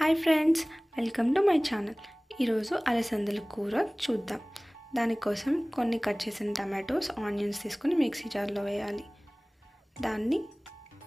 Hi friends welcome to my channel. ఈరోజు అలసందల కూర చూద్దాం. దానికోసం కొన్ని కట్ చేసిన టమాటోస్ ఆనియన్స్ తీసుకొని మిక్సీ జార్లో వేయాలి. దాన్ని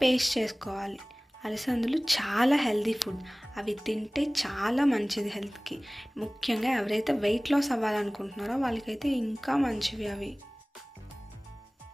పేస్ట్ చేసుకోవాలి. అలసందలు చాలా హెల్దీ ఫుడ్. అవి తింటే చాలా మంచిది హెల్త్కి. ముఖ్యంగా ఎవరైతే వెయిట్ లాస్ అవ్వాలనుకుంటున్నారో వాళ్ళకైతే ఇంకా మంచివి అవి.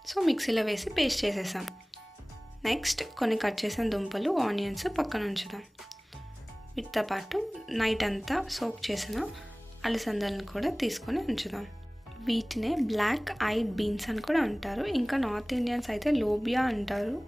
సో మిక్సీలో వేసి పేస్ట్ చేసేసాం. నెక్స్ట్ కొన్ని కట్ చేసిన దుంపలు ఆనియన్స్ పక్కన ఉంచుదాం. వీటితో పాటు నైట్ అంతా సోక్ చేసిన అలసందలను కూడా తీసుకొని ఉంచుదాం. వీటినే బ్లాక్ ఐడ్ బీన్స్ అని కూడా అంటారు. ఇంకా నార్త్ ఇండియన్స్ అయితే లోబియా అంటారు.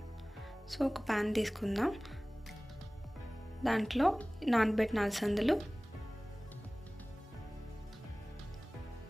సో ఒక ప్యాన్ తీసుకుందాం. దాంట్లో నానబెట్టిన అలసందలు.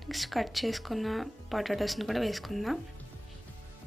నెక్స్ట్ కట్ చేసుకున్న పొటాటోస్ని కూడా వేసుకుందాం.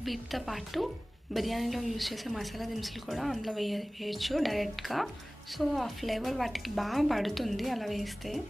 వీటితో పాటు బిర్యానీలో యూస్ చేసే మసాలా దినుసులు కూడా అందులో వేయ వేయచ్చు డైరెక్ట్గా సో ఆ ఫ్లేవర్ వాటికి బాగా పడుతుంది అలా వేస్తే.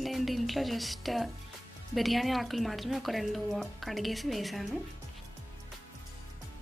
నేను దీంట్లో జస్ట్ బిర్యానీ ఆకులు మాత్రమే ఒక రెండు కడిగేసి వేసాను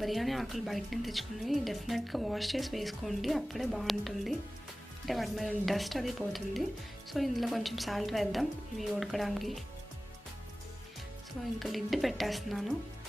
బిర్యానీ ఆకులు బయట నుంచి తెచ్చుకుని డెఫినెట్గా వాష్ చేసి వేసుకోండి అప్పుడే బాగుంటుంది. అంటే వాటి మీద డస్ట్ అది పోతుంది. సో ఇందులో కొంచెం సాల్ట్ వేద్దాం ఇవి ఉడకడానికి. సో ఇంకా లిడ్ పెట్టేస్తున్నాను.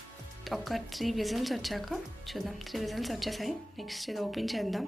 ఒక త్రీ విజిల్స్ వచ్చాక చూద్దాం. త్రీ విజిల్స్ వచ్చేసాయి. నెక్స్ట్ ఇది ఓపెన్ చేద్దాం.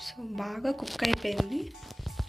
సో బాగా కుక్ అయిపోయింది.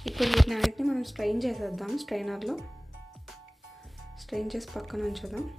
ఇప్పుడు వీటిని అన్నిటిని మనం స్ట్రెయిన్ చేసేద్దాం. స్ట్రైనర్లో స్ట్రెయిన్ చేసి పక్కన ఉంచుదాం.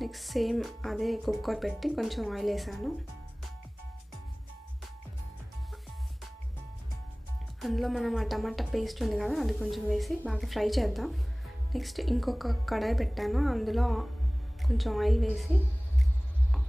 నెక్స్ట్ సేమ్ అదే కుక్కర్ పెట్టి కొంచెం ఆయిల్ వేసాను. అందులో మనం ఆ టమాటా పేస్ట్ ఉంది కదా అది కొంచెం వేసి బాగా ఫ్రై చేద్దాం. నెక్స్ట్ ఇంకొక కడాయి పెట్టాను. అందులో కొంచెం ఆయిల్ వేసి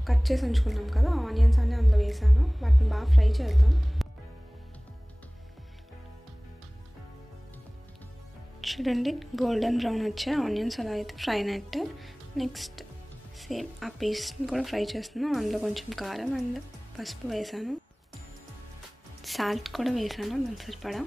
కట్ చేసి ఉంచుకున్నాం కదా ఆనియన్స్ అన్నీ అందులో వేసాను. వాటిని బాగా ఫ్రై చేద్దాం. చూడండి గోల్డెన్ బ్రౌన్ వచ్చే ఆనియన్స్ అలా అయితే ఫ్రై అయినట్టే. నెక్స్ట్ సేమ్ ఆ పేస్ట్ని కూడా ఫ్రై చేస్తున్నాను అందులో కొంచెం కారం అండ్ పసుపు వేసాను. సాల్ట్ కూడా వేసాను దానికి సరిపడా.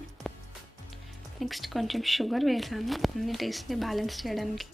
నెక్స్ట్ కొంచెం షుగర్ వేసాను. అన్ని టేస్ట్ని బ్యాలెన్స్ చేయడానికి.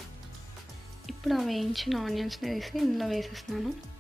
ఇప్పుడు ఆ వేయించిన ఆనియన్స్ని వేసి ఇందులో వేసేస్తున్నాను.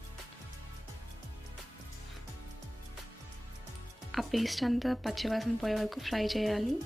ఆ పేస్ట్ అంతా పచ్చివాసన పోయే వరకు ఫ్రై చేయాలి.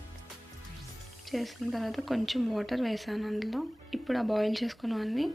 చేసిన తర్వాత కొంచెం వాటర్ వేసాను అందులో. ఇప్పుడు ఆ బాయిల్ చేసుకున్నవన్నీ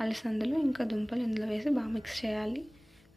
అలసందలు ఇంకా దుంపలు ఇందులో వేసి బాగా మిక్స్ చేయాలి.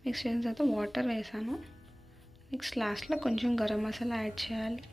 మిక్స్ చేసిన తర్వాత వాటర్ వేసాను. నెక్స్ట్ లాస్ట్లో కొంచెం గరం మసాలా యాడ్ చేయాలి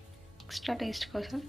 ఎక్స్ట్రా టేస్ట్ కోసం.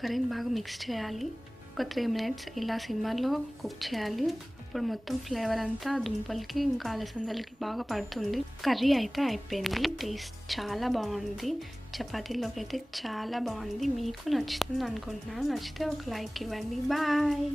కర్రీని బాగా మిక్స్ చేయాలి. ఒక త్రీ మినిట్స్ ఇలా సిమ్మర్లో కుక్ చేయాలి. అప్పుడు మొత్తం ఫ్లేవర్ అంతా దుంపలకి ఇంకా అలసందలకి బాగా పడుతుంది. కర్రీ అయితే అయిపోయింది. టేస్ట్ చాలా బాగుంది. చపాతీలోకి అయితే చాలా బాగుంది. మీకు నచ్చుతుంది అనుకుంటున్నాను. నచ్చితే ఒక లైక్ ఇవ్వండి. బాయ్